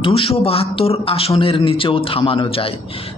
দুশো বাহাত্তর আসনের নিচেও থামানো যায়।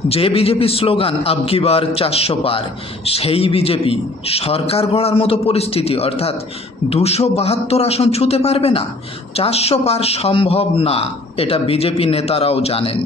যে বিজেপি স্লোগান আবকিবার চারশো পার সেই বিজেপি সরকার গড়ার মতো পরিস্থিতি, অর্থাৎ দুশো বাহাত্তর আসন ছুঁতে পারবে না। চারশো পার সম্ভব না। এটা বিজেপি নেতারাও জানেন।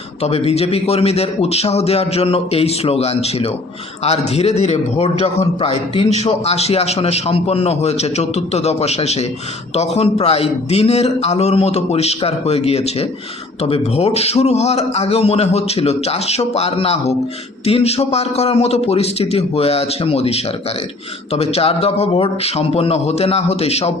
তবে বিজেপি কর্মীদের উৎসাহ দেওয়ার জন্য এই স্লোগান ছিল। আর ধীরে ধীরে ভোট যখন প্রায় তিনশো আশি আসনে সম্পন্ন হয়েছে চতুর্থ দফা শেষে, তখন প্রায় দিনের আলোর মতো পরিষ্কার হয়ে গিয়েছে। তবে ভোট শুরু হওয়ার আগেও মনে হচ্ছিল চারশো পার না হোক, তিনশো পার করার মতো পরিস্থিতি হয়ে আছে মোদী সরকারের। তবে চার দফা ভোট সম্পন্ন হতে না হতে সব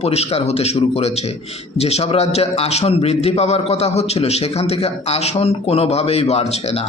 পরিষ্কার হতে শুরু করেছে। যেসব রাজ্যে আসন বৃদ্ধি পাওয়ার কথা হচ্ছিল, সেখান থেকে আসন কোনোভাবেই বাড়ছে না।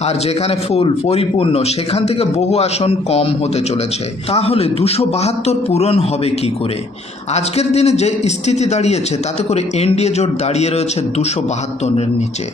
আর যেখানে ফুল পরিপূর্ণ, সেখান থেকে বহু আসন কম হতে চলেছে। তাহলে দুশো বাহাত্তর পূরণ হবে কি করে? আজকের দিনে যে স্থিতি দাঁড়িয়েছে, তাতে করে এনডিএ জোট দাঁড়িয়ে রয়েছে দুশো বাহাত্তরের নিচে।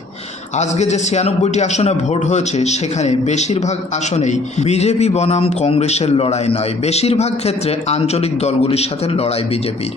আজকে যে ছিয়ানব্বইটি আসনে ভোট হয়েছে, সেখানে বেশিরভাগ আসনেই বিজেপি বনাম কংগ্রেসের লড়াই নয়। বেশিরভাগ ক্ষেত্রে আঞ্চলিক দলগুলির সাথে লড়াই বিজেপির।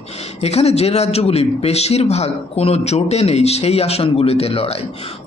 এখানে যে রাজ্যগুলি বেশিরভাগ কোনো জোটে নেই, সেই আসনগুলিতে লড়াই।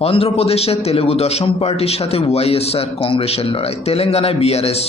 অন্ধ্রপ্রদেশে তেলেগু দশম পার্টির সাথে ওয়াইএসআর কংগ্রেসের লড়াই, তেলেঙ্গানায় বিআরএস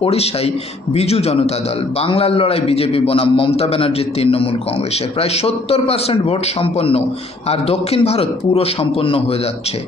ওড়িশায় বিজু জনতা দল, বাংলার লড়াই বিজেপি বনাম মমতা ব্যানার্জির তৃণমূল কংগ্রেসের। প্রায় সত্তর পার্সেন্ট ভোট সম্পন্ন আর দক্ষিণ ভারত পুরো সম্পন্ন হয়ে যাচ্ছে।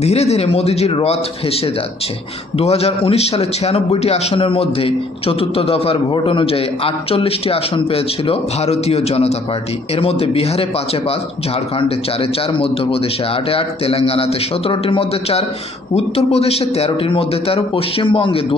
ধীরে ধীরে মোদিজির রথ ফেসে যাচ্ছে। দু হাজার উনিশ সালে ছিয়ানব্বইটি আসনের মধ্যে চতুর্থ দফার ভোট অনুযায়ী আটচল্লিশটি আসন পেয়েছিল ভারতীয় জনতা পার্টি। এর মধ্যে বিহারে পাঁচে পাঁচ, ঝাড়খণ্ডে চারে চার, মধ্যপ্রদেশে আটে আট, তেলেঙ্গানাতে সতেরোটির মধ্যে চার, উত্তরপ্রদেশে তেরোটির মধ্যে তেরো, পশ্চিমবঙ্গে দু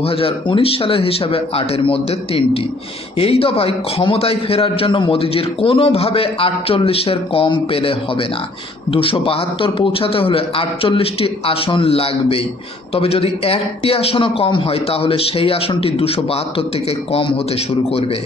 উনিশ সালের হিসাবে আটের মধ্যে তিনটি। এই দফায় ক্ষমতায় ফেরার জন্য মোদিজির কোনোভাবে আটচল্লিশের কম পেলে হবে না। দুশো বাহাত্তর পৌঁছাতে হলে আটচল্লিশটি আসন লাগবেই। তবে যদি একটি আসনও কম হয়, তাহলে সেই আসনটি দুশো বাহাত্তর থেকে কম হতে শুরু করবে।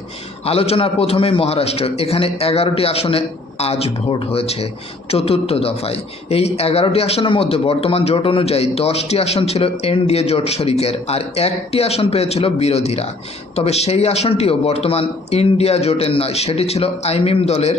আলোচনার প্রথমে মহারাষ্ট্র। এখানে এগারোটি আসনে আজ ভোট হয়েছে চতুর্থ দফায়। এই এগারোটি আসনের মধ্যে বর্তমান জোট অনুযায়ী দশটি আসন ছিল এনডিএ জোট শরিকের আর একটি আসন পেয়েছিল বিরোধীরা। তবে সেই আসনটিও বর্তমান ইন্ডিয়া জোটের নয়, সেটি ছিল আইমিম দলের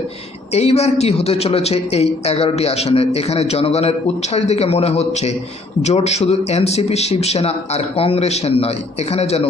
এইবার কি হতে চলেছে এই এগারোটি আসনের এখানে জনগণের উচ্ছ্বাস দেখে মনে হচ্ছে জোট শুধু এনসিপি, শিবসেনা আর কংগ্রেসের নয়, এখানে যেন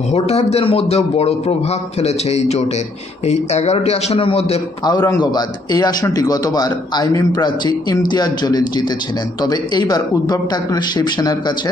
ভোটারদের মধ্যেও বড় প্রভাব ফেলেছে এই জোটের। এই এগারোটি আসনের মধ্যে আওরঙ্গাবাদ, এই আসনটি গতবার আইমিম প্রার্থী ইমতিয়াজ জলিল জিতেছিলেন। তবে এইবার উদ্ধব ঠাকরে শিবসেনার কাছে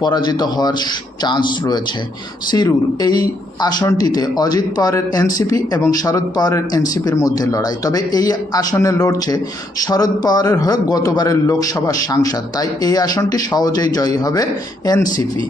পরাজিত হওয়ার চান্স রয়েছে। সিরুর, এই আসনটিতে অজিত পাওয়ারের এনসিপি এবং শরদ পাওয়ারের এনসিপির মধ্যে লড়াই। তবে এই আসনে লড়ছে শরদ পাওয়ারের হয়ে গতবারের লোকসভার সাংসদ। তাই এই আসনটি সহজেই জয়ী হবে এনসিপি।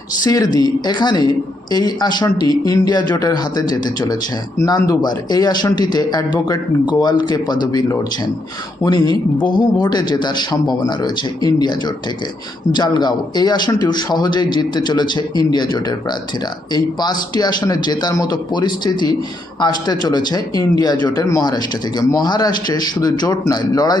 সিরদি, এখানে এই আসনটি ইন্ডিয়া জোটের হাতে যেতে চলেছে। নান্দুবার এই আসনটিতে অ্যাডভোকেট গোয়ালকে পদবী লড়ছেন। উনি বহু ভোটে জেতার সম্ভাবনা রয়েছে ইন্ডিয়া জোট থেকে। জালগাঁও এই আসনটিও সহজেই জিততে চলেছে ইন্ডিয়া জোটের প্রার্থীরা। এই পাঁচটি আসনে জেতার মতো পরিস্থিতি আসতে চলেছে ইন্ডিয়া জোটের মহারাষ্ট্র থেকে। মহারাষ্ট্রে শুধু জোট নয়, লড়াই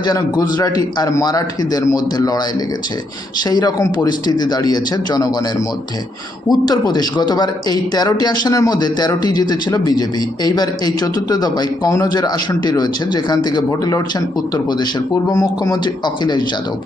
যেন গুজরাটি আর মারাঠিদের মধ্যে লড়াই লেগেছে। সেই রকম পরিস্থিতি দাঁড়িয়েছে জনগণের মধ্যে। উত্তরপ্রদেশ গতবার এই তেরোটি আসনের মধ্যে তেরোটি জিতেছিল বিজেপি। এইবার এই চতুর্থ দফায় কনৌজের আসনটি রয়েছে, যেখান থেকে ভোটে লড়ছেন উত্তরপ্রদেশের পূর্ব মুখ্যমন্ত্রী অখিলেশ যাদব।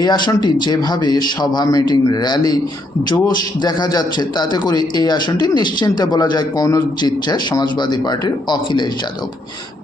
এই আসনটি যেভাবে সভা, মিটিং, র্যালি, জোশ দেখা যাচ্ছে, তাতে করে এই আসনটি নিশ্চিন্তে বলা যায় কনৌজ জিতছে সমাজবাদী পার্টির অখিলেশ যাদব।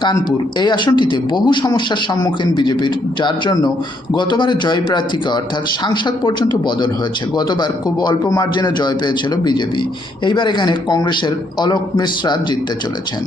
কানপুর, এই আসনটিতে বহু সমস্যার সম্মুখীন বিজেপির, যার জন্য গতবারের জয় প্রার্থীকে অর্থাৎ সাংসদ পর্যন্ত বদল হয়েছে। গতবার খুব অল্প মার্জিনে জয় পেয়েছিল বিজেপি। এইবার এখানে কংগ্রেসের অলোক মিশ্রা জিততে চলেছেন।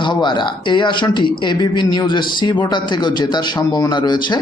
ধাওয়ারা, এই আসনটি এবিপি নিউজের সি ভোটার থেকেও জেতার সম্ভাবনা রয়েছে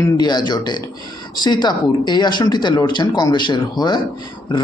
ইন্ডিয়া জোটের। সীতাপুর, এই আসনটিতে লড়ছেন কংগ্রেসের হয়ে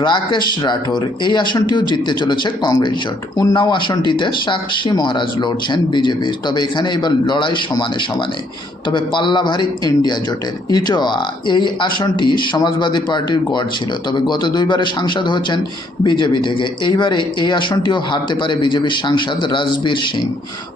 রাকেশ রাঠোর। এই আসনটিও জিততে চলেছে কংগ্রেস জোট। উন্নাও আসনটিতে সাক্ষী মহারাজ লড়ছেন বিজেপির তবে এখানে এবার লড়াই সমানে সমানে। তবে পাল্লাভারী ইন্ডিয়া জোটের ইটোয়া, এই আসনটি সমাজবাদী পার্টির গড় ছিল। তবে গত দুইবারে সাংসদ হয়েছেন বিজেপি থেকে। এইবারে এই আসনটিও হারতে পারে বিজেপির সাংসদ রাজবীর সিং।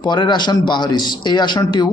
পরের আসন বাহরিস এই আসনটিও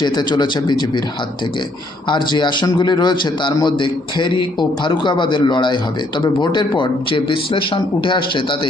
যেতে চলেছে বিজেপির হাত থেকে। আর যে আসনগুলি রয়েছে তার মধ্যে খেরি ও ফারুকাবাদের লড়াই হবে। তবে ভোটের পর যে বিশ্লেষণ উঠে আসছে তাতে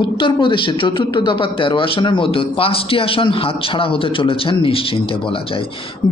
উত্তরপ্রদেশে চতুর্থ দফা তেরো আসনের মধ্যে পাঁচটি আসন হাতছাড়া হতে চলেছেন নিশ্চিন্তে বলা যায়।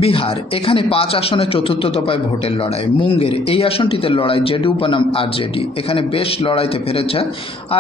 বিহার, এখানে পাঁচ আসনে চতুর্থ দফায় ভোটের লড়াই। মুঙ্গের এই আসনটিতে লড়াই জেডি বনাম আরজেডি। এখানে বেশ লড়াইতে ফেরেছে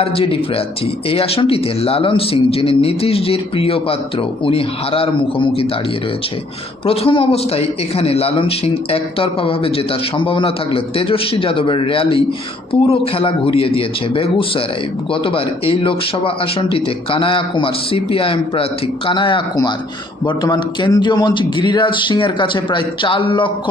আরজেডি প্রার্থী। এই আসনটিতে লালন সিং, যিনি নীতিশজির প্রিয় পাত্র, উনি হারার মুখোমুখি দাঁড়িয়ে রয়েছে। প্রথম অবস্থায় এখানে লালন সিং একতরফাভাবে জেতার সম্ভাবনা থাকলে তেজস্বী যাদবের র্যালি পুরো খেলা ঘুরিয়ে দিয়েছে বেগুসরাই। গতবার এই লোকসভা আসনটিতে কানায়া কুমার, সিপিআইএম প্রার্থী কানায়া কুমার, বর্তমান কেন্দ্রীয় মন্ত্রী গিরিরাজ সিংয়ের কাছে প্রায় চার লক্ষ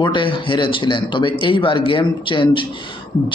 ভোটে হেরেছিলেন। তবে এইবার গেম চেঞ্জ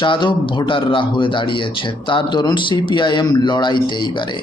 যাদব ভোটাররা হয়ে দাঁড়িয়েছে। তার দরুন সিপিআইএম লড়াইতে এইবারে।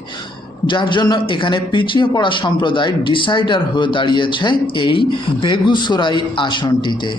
যার জন্য এখানে পিছিয়ে পড়া সম্প্রদায় ডিসাইডার হয়ে দাঁড়িয়েছে এই বেগুসরাই আসনটিতে।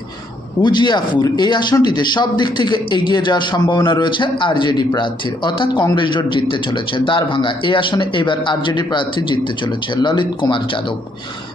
উজিয়াপুর এই আসনটিতে সব দিক থেকে এগিয়ে যাওয়ার সম্ভাবনা রয়েছে আরজেডি প্রার্থীর। অর্থাৎ কংগ্রেস জোট জিততে চলেছে। দ্বারভাঙ্গা এই আসনে এবার আরজেডি প্রার্থী জিততে চলেছে ললিত কুমার যাদব।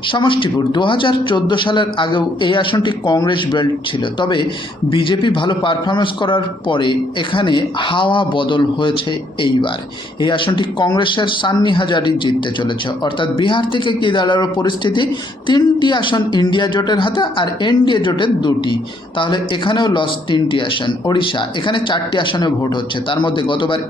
সমষ্টিপুর দু হাজার চোদ্দ সালের আগেও এই আসনটি কংগ্রেস বেল্ট ছিল। তবে বিজেপি ভালো পারফরমেন্স করার পরে এখানে হাওয়া বদল হয়েছে এইবার। এই আসনটি কংগ্রেসের সান্নি হাজারি জিততে চলেছে। অর্থাৎ বিহার থেকে কি পরিস্থিতি, তিনটি আসন ইন্ডিয়া জোটের হাতে আর এনডিএ জোটের দুটি। তাহলে এখানেও লস তিনটি আসন। ওড়িশা, এখানে চারটি আসনে ভোট হচ্ছে। তার মধ্যে গতবার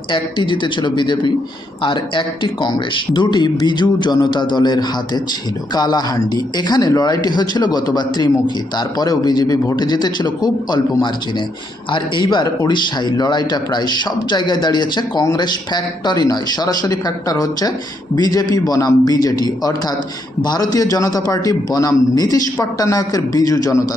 একটি জিতেছিল বিজেপি আর একটি কংগ্রেস। দুটি বিজু জনতা দলের হাতে ছিল। কালাহান্ডি, এখানে লড়াইটি হয়েছিল গতবার ত্রিমুখী। তারপরেও বিজেপি ভোটে জিতেছিল খুব অল্প মার্জিনে আর এইবার ওড়িশায় লড়াইটা প্রায় সব জায়গায় দাঁড়িয়েছে। কংগ্রেস ফ্যাক্টরি নয়, সরাসরি ফ্যাক্টর হচ্ছে বিজেপি বনাম বিজেডি। অর্থাৎ ভারতীয় জনতা পার্টি বনাম নীতিশ পট্টনায়কের বিজু জনতা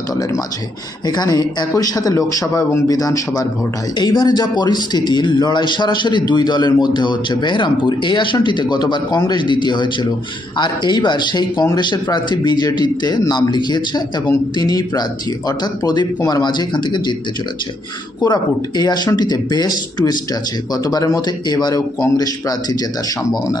দলের মাঝে। এখানে একই সাথে লোকসভা এবং বিধানসভার ভোট হয়। এইবারে যা পরিস্থিতি, লড়াই সরাসরি দুই দলের মধ্যে হচ্ছে। বেহরামপুর, এই আসনটিতে গতবার কংগ্রেস দ্বিতীয় হয়েছিল। আর এইবার সেই কংগ্রেসের প্রার্থী বিজেডিতে নাম লিখিয়েছে এবং তিনিই প্রার্থী। অর্থাৎ প্রদীপ কুমার মাঝি এখান থেকে জিততে চলেছে। কোরাপুট, এই আসনটিতে বেশ টুইস্ট আছে। গতবারের মতো এবারেও কংগ্রেস প্রার্থী জেতার সম্ভাবনা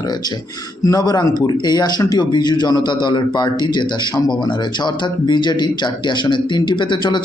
রয়েছে। নবরাংপুর এই আসনটিও বিজু জনতা দলের পার্টি জেতার সম্ভাবনা রয়েছে। অর্থাৎ বিজেডি চারটি আসনে তিনটি পেতে চলেছে।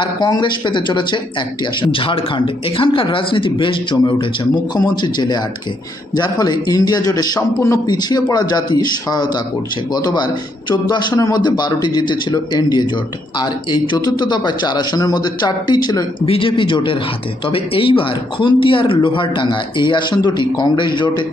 আর কংগ্রেস পেতে চলেছে একটি আসন। ঝাড়খণ্ড। এখানকার রাজনীতি বেশ জমে উঠেছে মুখ্যমন্ত্রী জেলে আটকে, যার ফলে ইন্ডিয়া জোটে সম্পূর্ণ পিছিয়ে পড়া জাতি সহায়তা করছে। গতবার চোদ্দ আসনের মধ্যে বারোটি জিতেছিল এনডিএ জোট, আর এই চতুর্থ দফায় চার আসনের মধ্যে চারটি ছিল বিজেপি জোটের হাতে। তবে এইবার খুন্তি আর লোহারডাঙ্গা এই আসন দুটি কংগ্রেস জোটে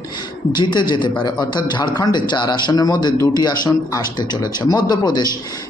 জিতে যেতে পারে। অর্থাৎ ঝাড়খণ্ডে চার আসনের মধ্যে দুটি আসন আসতে চলেছে। মধ্যপ্রদেশ,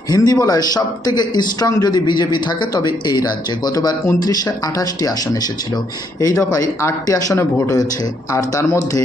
হিন্দি বলায় সব থেকে স্ট্রং যদি বিজেপি থাকে, তবে এই রাজ্যে গতবার উনত্রিশে আঠাশটি আসন এসেছিল। এই দফায় আটটি আসনে ভোট হয়েছে, আর তার মধ্যে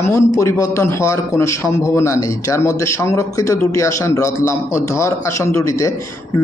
এমন পরিবর্তন হওয়ার কোনো সম্ভাবনা নেই, যার মধ্যে সংরক্ষিত দুটি আসন রতলাম ও ধর আসন দুটিতে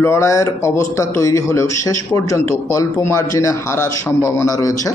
লড়াইয়ের অবস্থা তৈরি হলেও শেষ পর্যন্ত অল্প মার্জিনে হারার সম্ভাবনা রয়েছে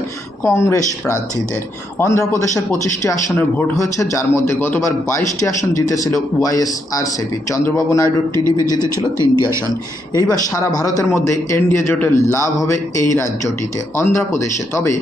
কংগ্রেস প্রার্থীদের। অন্ধ্রপ্রদেশের পঁচিশটি আসনে ভোট হয়েছে, যার মধ্যে গতবার বাইশটি আসন জিতেছিল ওয়াইএসআরসিপি। চন্দ্রবাবু নাইডুর টিডিপি জিতেছিল তিনটি আসন। এইবার সারা ভারতের মধ্যে এনডিএ জোটের লাভ হবে এই রাজ্যটিতে, অন্ধ্রপ্রদেশে। তবে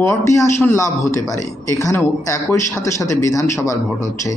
কটি আসন লাভ হতে পারে। এখানেও একই সাথে সাথে বিধানসভার ভোট হচ্ছে।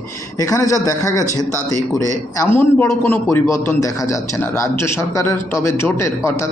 এখানে যা দেখা গেছে তাতে করে এমন বড় কোনো পরিবর্তন দেখা যাচ্ছে না। রাজ্য সরকারের তবে জোটের অর্থাৎ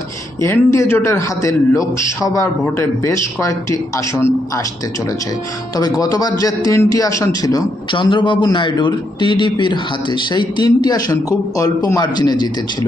এনডিএ জোটের হাতে লোকসভার ভোটে বেশ কয়েকটি আসন আসতে চলেছে। তবে গতবার যে তিনটি আসন ছিল, চন্দ্রবাবু নাইডুর টিডিপির হাতে সেই তিনটি আসন খুব অল্প মার্জিনে জিতেছিল।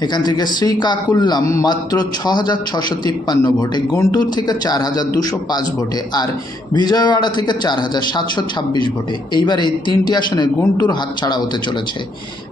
এখান থেকে শ্রীকাকুল্লাম মাত্র ছ হাজার ছশো তিপ্পান্ন ভোটে, গুন্টুর থেকে চার হাজার দুশো পাঁচ ভোটে আর বিজয়ওয়াড়া থেকে চার হাজার সাতশো ছাব্বিশ ভোটে। এইবার এই তিনটি আসনে গুন্টুর হাত ছাড়া হতে চলেছে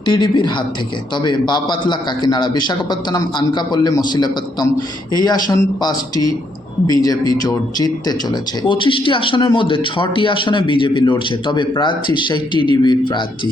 টিডিপির হাত থেকে। তবে বাপাতলা, কাকিনাড়া, বিশাখাপত্তনম, আনকাপল্লী মসিলাপত্তম এই আসন পাঁচটি বিজেপি জোট জিততে চলেছে। পঁচিশটি আসনের মধ্যে ছটি আসনে বিজেপি লড়ছে, তবে প্রার্থী সেই টিডিপির প্রার্থী।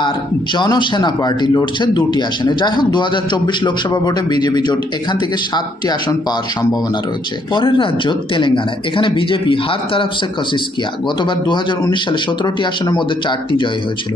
আর জনসেনা পার্টি লড়ছে দুটি আসনে। যাই হোক দু হাজার চব্বিশ লোকসভা ভোটে বিজেপি জোট এখান থেকে সাতটি আসন পাওয়ার সম্ভাবনা রয়েছে। পরের রাজ্য তেলেঙ্গানায় এখানে বিজেপি হার তারফ সে কশিস কিয়া গতবার দু হাজার উনিশ সালে সতেরোটি আসনের মধ্যে চারটি জয় হয়েছিল।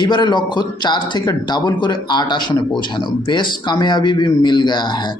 এইবারের লক্ষ্য চার থেকে ডাবল করে আট আসনে পৌঁছানো। বেশ কামিয়াবি মিল গয়া হ্যাঁ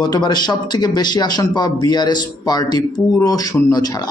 গতবারে সব থেকে বেশি আসন পাওয়া বিআর বিআরএস পার্টি পুরো শূন্য ছাড়া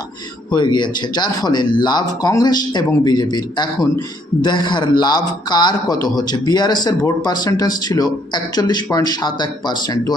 হয়ে গিয়েছে। যার ফলে লাভ কংগ্রেস এবং বিজেপির। এখন দেখার লাভ কার কত হচ্ছে? বিআরএসের ভোট পার্সেন্টেজ ছিল একচল্লিশ পয়েন্ট সাত এক পার্সেন্ট দু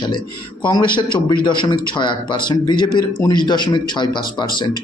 সালে। কংগ্রেসের চব্বিশ দশমিক ছয় আট পার্সেন্ট বিজেপির উনিশ দশমিক ছয় পাঁচ পার্সেন্ট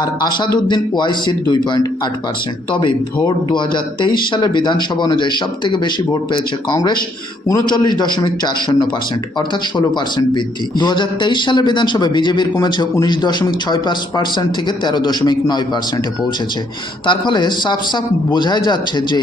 আর আসাদুদ্দিন ওয়াইসির দুই পয়েন্ট আট পার্সেন্ট তবে ভোট দু হাজার তেইশ সালের বিধানসভা অনুযায়ী সব থেকে বেশি ভোট পেয়েছে কংগ্রেস, উনচল্লিশ দশমিক চার শূন্য পার্সেন্ট অর্থাৎ ষোলো পার্সেন্ট বৃদ্ধি। দু হাজার তেইশ সালের বিধানসভায় বিজেপির কমেছে উনিশ দশমিক ছয় পাঁচ পার্সেন্ট থেকে তেরো দশমিক নয় পার্সেন্টে পৌঁছেছে। তার ফলে সাফ সাফ বোঝাই যাচ্ছে যে,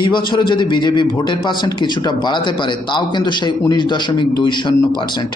এই বছরে যদি বিজেপি ভোটের পার্সেন্ট কিছুটা বাড়াতে পারে, তাও কিন্তু সেই উনিশ দশমিক দুই শূন্য পার্সেন্ট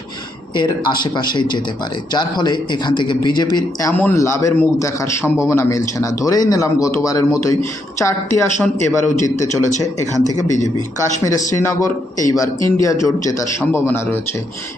এর আশেপাশেই যেতে পারে, যার ফলে এখান থেকে বিজেপির এমন লাভের মুখ দেখার সম্ভাবনা মিলছে না। ধরেই নিলাম গতবারের মতোই চারটি আসন এবারেও জিততে চলেছে এখান থেকে বিজেপি। কাশ্মীরের শ্রীনগর, এইবার ইন্ডিয়া জোট জেতার সম্ভাবনা রয়েছে।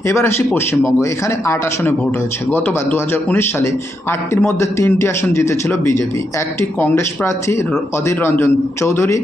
এবার আসি পশ্চিমবঙ্গ, এখানে আট আসনে ভোট হয়েছে। গতবার দু হাজার উনিশ সালে আটটির মধ্যে তিনটি আসন জিতেছিল বিজেপি। একটি কংগ্রেস প্রার্থী অধীর রঞ্জন চৌধুরী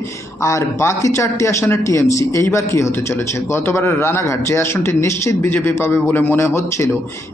আর বাকি চারটি আসনে টিএমসি। এইবার কি হতে চলেছে? গতবারের রানাঘাট যে আসনটি নিশ্চিত বিজেপি পাবে বলে মনে হচ্ছিল।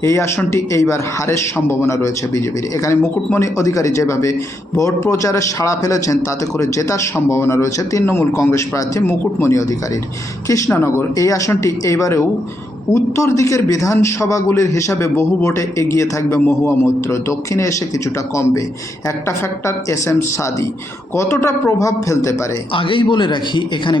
এই আসনটি এইবার হারের সম্ভাবনা রয়েছে বিজেপির। এখানে মুকুটমণি অধিকারী যেভাবে ভোট প্রচারে সাড়া ফেলেছেন, তাতে করে জেতার সম্ভাবনা রয়েছে তৃণমূল কংগ্রেস প্রার্থী মুকুটমণি অধিকারীর। কৃষ্ণনগর, এই আসনটি এইবারেও উত্তর দিকের বিধানসভাগুলির হিসাবে বহু ভোটে এগিয়ে থাকবে মহুয়া মৈত্র। দক্ষিণে এসে কিছুটা কমবে। একটা ফ্যাক্টর এস এম সাদি। কতটা প্রভাব ফেলতে পারে? আগেই বলে রাখি, এখানে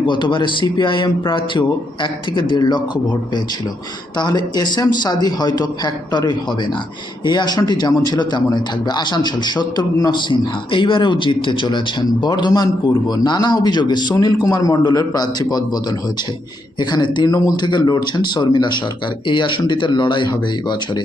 গতবারে সিপিআইএম প্রার্থীও এক থেকে দেড় লক্ষ ভোট পেয়েছিল। তাহলে এস এম সাদি হয়তো ফ্যাক্টরই হবে না। এই আসনটি যেমন ছিল, তেমনই থাকবে। আসানসোল শত্রুঘ্ন সিনহা। এইবারেও জিততে চলেছেন বর্ধমান পূর্ব। নানা অভিযোগে সুনীল কুমার মণ্ডলের প্রার্থীপদ বদল হয়েছে। এখানে তৃণমূল থেকে লড়ছেন শর্মিলা সরকার। এই আসনটিতে লড়াই হবে এই বছরে।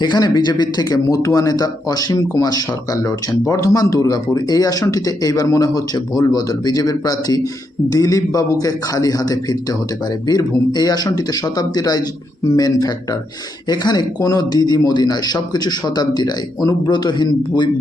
এখানে বিজেপির থেকে মতুয়া নেতা অসীম কুমার সরকার লড়ছেন। বর্ধমান, দুর্গাপুর, এই আসনটিতে এইবার মনে হচ্ছে ভুল বদল। বিজেপির প্রার্থী দিলীপ বাবুকে খালি হাতে ফিরতে হতে পারে। বীরভূম, এই আসনটিতে শতাব্দী রায় মেন ফ্যাক্টর। এখানে কোনো দিদি মোদি নয় সব কিছু শতাব্দী রায়। অনুব্রতহীন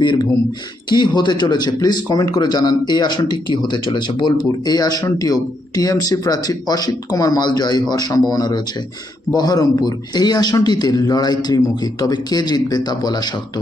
বীরভূম, কি হতে চলেছে? প্লিজ কমেন্ট করে জানান, এই আসনটি কি হতে চলেছে? বোলপুর, এই আসনটিও টিএমসি প্রার্থী অসিত কুমার মাল জয়ী হওয়ার সম্ভাবনা রয়েছে। বহরমপুর, এই আসনটিতে লড়াই ত্রিমুখী। তবে কে জিতবে তা বলা শক্ত।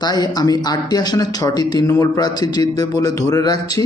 তাই আমি আটটি আসনের ছটি তৃণমূল প্রার্থী জিতবে বলে ধরে রাখছি।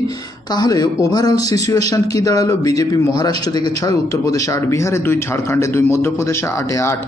তাহলে ওভারঅল সিচুয়েশন কি দাঁড়াল? বিজেপি মহারাষ্ট্র থেকে ছয়, উত্তরপ্রদেশে আট, বিহারে দুই, ঝাড়খণ্ডে দুই, মধ্যপ্রদেশে আটে আট।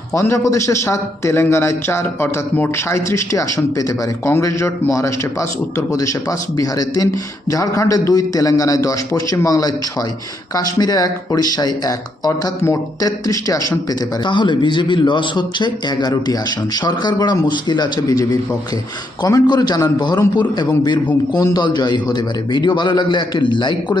অন্ধ্রপ্রদেশে সাত, তেলেঙ্গানায় চার, অর্থাৎ মোট সাঁত্রিশটি আসন পেতে পারে। কংগ্রেস জোট, মহারাষ্ট্রে পাঁচ, উত্তরপ্রদেশে পাঁচ, বিহারে তিন, ঝাড়খণ্ডে দুই, তেলেঙ্গানায় দশ, পশ্চিমবাংলায় ছয়, কাশ্মীরে এক, ওড়িশায় এক, অর্থাৎ মোট তেত্রিশটি আসন পেতে পারে। তাহলে বিজেপির লস হচ্ছে এগারোটি আসন। সরকার গড়া মুশকিল আছে বিজেপির পক্ষে। কমেন্ট করে জানান বহরমপুর এবং বীরভূম কোন দল জয়ী হতে পারে। ভিডিও ভালো লাগলে একটি লাইক করে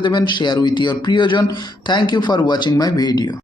দেবেন, শেয়ার উইথ ইয়োর প্রিয়জন। Thank you for watching my video.